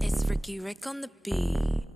It's Ricky Rick on the beat.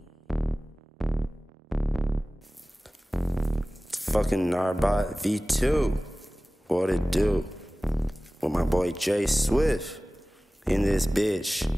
Fucking Gnarbot V2. What it do? With my boy Jay Swift in this bitch.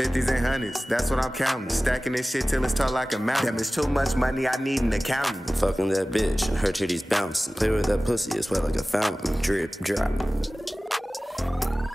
50s and hundreds, that's what I'm counting. Stacking this shit till it's tall like a mountain. Damn, it's too much money, I need an accountant. Fucking that bitch and her titties bouncing. Play with that pussy, it's wet like a fountain. Drip, drop.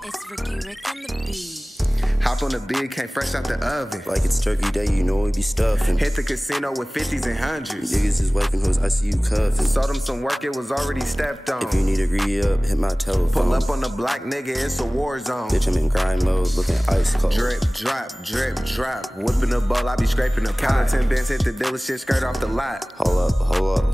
It's Ricky Rick on the beat. Hop on the big, came fresh out the oven. Like it's turkey day, you know we be stuffing. Hit the casino with 50s and hundreds. Niggas is wiping hoes, I see you cuffing. Sold them some work, it was already stepped on. If you need a re up, hit my telephone. Pull up on the block, nigga, it's a war zone. Bitch, I'm in grind mode, looking ice cold. Drip, drop, drip, drop. Whipping the bowl, I be scraping the pot. 10 bands, hit the dealership, skirt off the lot. Hold up, hold up,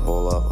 hold up,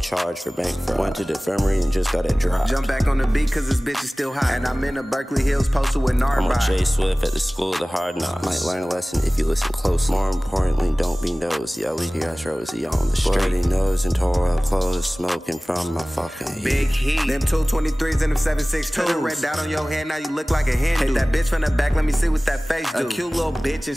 charge for bank fraud. Went to the infirmary and just got it dropped. Jump back on the beat, cause this bitch is still hot. And I'm in the Berkeley Hills posted with I'm with Jay Swift at the school of the hard knocks. Might learn a lesson if you listen close. More importantly, don't be nosy. I leave your ass rosy on the street. Bloody nose and tore up clothes, smoking from my fucking heat. Big heat. Them 223s and them 762s. Put a red dot on your hand, now you look like a Hindu. Hit that bitch from the back, let me see what that face do. A cute little bitch and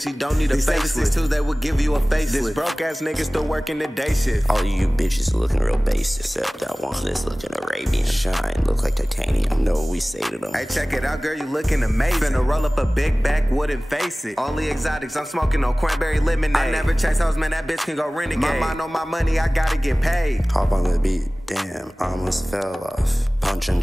she don't need a facelift. Tuesday would give you a facelift. This broke ass nigga still working the day shift. All you bitches looking real basic, except that one that's looking Arabian. Shine, look like titanium. Know what we say to them. Hey, check it out, girl, you looking amazing. Finna roll up a big back, wouldn't face it. Only exotics, I'm smoking on cranberry lemonade. I never chase hoes, man, that bitch can go renegade. My mind on my money, I gotta get paid. Hop on the beat, damn, I almost fell off. Punching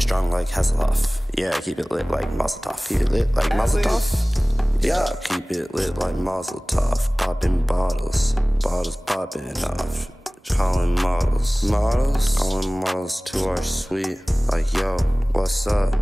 strong like Hasselhoff. Yeah, keep it lit like Mazel Tov. Keep it lit like Mazel Tov. Yeah, keep it lit like Mazel Tov. Popping bottles, bottles popping off. Calling models, models, calling models to our suite. Like, yo, what's up?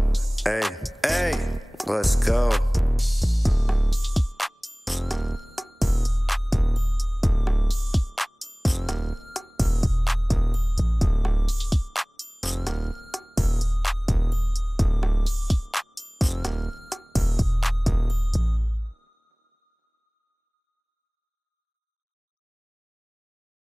Hey, hey, let's go.